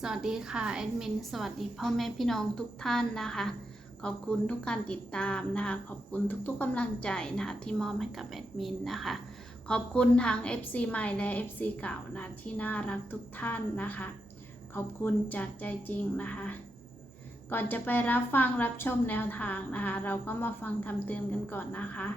สวัสดีค่ะแอดมินสวัสดีพ่อแม่พี่น้องทุกท่านนะคะ ขอบคุณทุกการติดตามนะคะ ขอบคุณทุกๆกำลังใจนะคะที่มอบให้กับแอดมินนะคะ ขอบคุณทาง FC ใหม่และ FC เก่านะที่น่ารักทุกท่านนะคะ ขอบคุณจากใจจริงนะคะ ก่อนจะไปรับฟังรับชมแนวทางนะคะ เราก็มาฟังคำเตือนกันก่อนนะคะ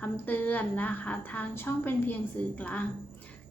คำเตือนนะคะทางช่องเป็นเพียงสื่อกลาง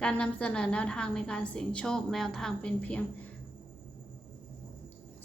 การนำเสนอแนวทางในการเสี่ยงโชคแนวทางเป็นเพียง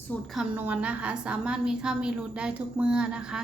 สูตรคำนวณนะคะ สามารถมีค่ามีรุดได้ทุกเมื่อนะคะ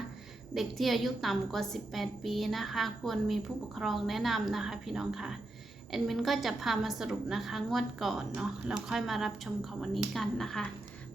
เด็กที่อายุต่ำกว่า 18 ปีนะคะ ควรมีผู้ปกครองแนะนำนะคะ พี่น้องค่ะแอดมินก็จะพามาสรุปนะคะ งวดก่อนเนาะแล้วค่อยมารับชมของวันนี้กันนะคะ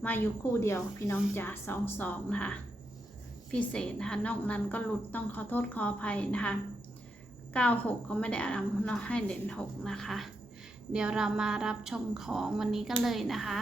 มาอยู่คู่เดียวพี่น้องจ๋าสองสองนะคะ พิเศษนะคะ นอกนั้นก็หลุดต้องขอโทษขออภัยนะคะ 96 ก็ไม่ได้อาเนาะให้เด่น 6 นะคะ เดี๋ยวเรามารับชมของวันนี้กันเลยนะคะ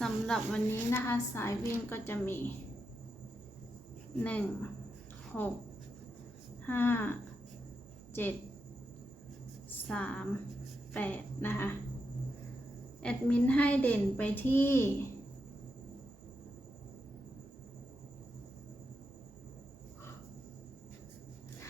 สำหรับวันนี้นะคะ สายวิ่งก็จะมี 1 6 5 7 3 8 นะคะ แอดมินให้เด่นไปที่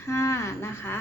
ห้านะคะ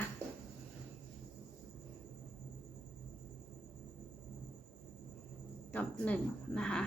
กับหนึ่งนะคะ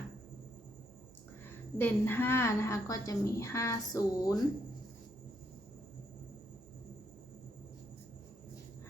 เด่นห้านะคะก็จะมีห้าศูนย์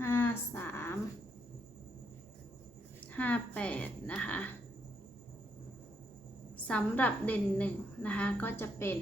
ห้าสามห้าแปดนะคะสำหรับเด่นหนึ่งนะคะก็จะเป็น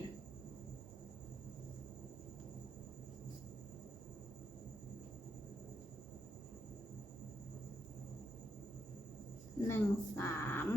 หนึ่งสาม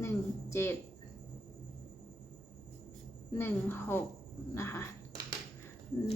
หนึ่งเจ็ดหนึ่งหกนะคะ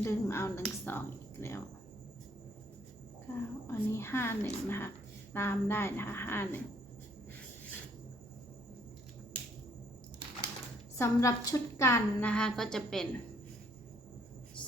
ดึงเอาหนึ่งสองอีกแล้วเก้าอันนี้ห้าหนึ่งนะคะ ตามได้นะคะห้าหนึ่งสำหรับชุดกันนะคะ ก็จะเป็น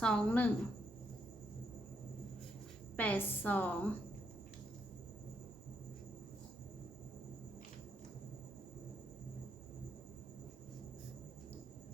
สองหนึ่งแปดสอง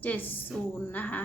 เจ็ดศูนย์นะคะ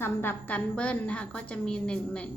สำหรับกันเบิ้ลนะคะก็จะมีหนึ่งหนึ่ง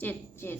เจ็ดเจ็ด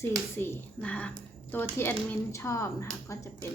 สี่สี่นะคะ ตัวที่แอดมินชอบนะคะ ก็จะเป็น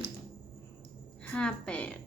ห้าแปด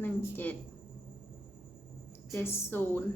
หนึ่งเจ็ดเจ็ดศูนย์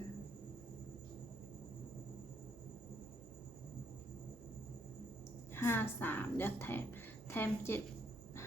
ห้าสามเดี๋ยวแถมแถมเจ็ด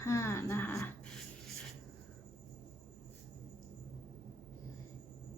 ห้านะคะ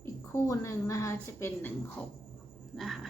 อีกคู่หนึ่งนะคะจะเป็นหนึ่งหกนะคะ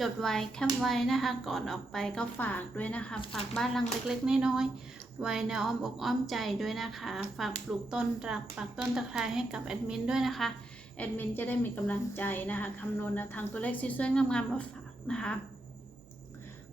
จดไว้แคปไว้นะคะ ก่อนออกไปก็ฝากด้วยนะคะ ฝากบ้านหลังเล็ก ๆ น้อยๆไว้ในอ้อมอกอ้อมใจด้วยนะคะ ฝากปลูกต้นรักปักต้นตะไคร้ให้กับแอดมินด้วยนะคะแอดมินจะได้มีกำลังใจนะคะคำนวณแนวทางตัวเลขสวยๆงามๆมาฝากนะคะ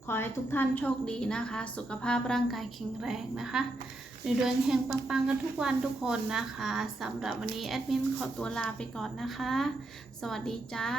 ขอให้ทุกท่านโชคดีนะคะ สุขภาพร่างกายแข็งแรงนะคะในเดือนเฮงปังๆกันทุกวันทุกคนนะคะสำหรับวันนี้แอดมินขอตัวลาไปก่อนนะคะ สวัสดีจ้า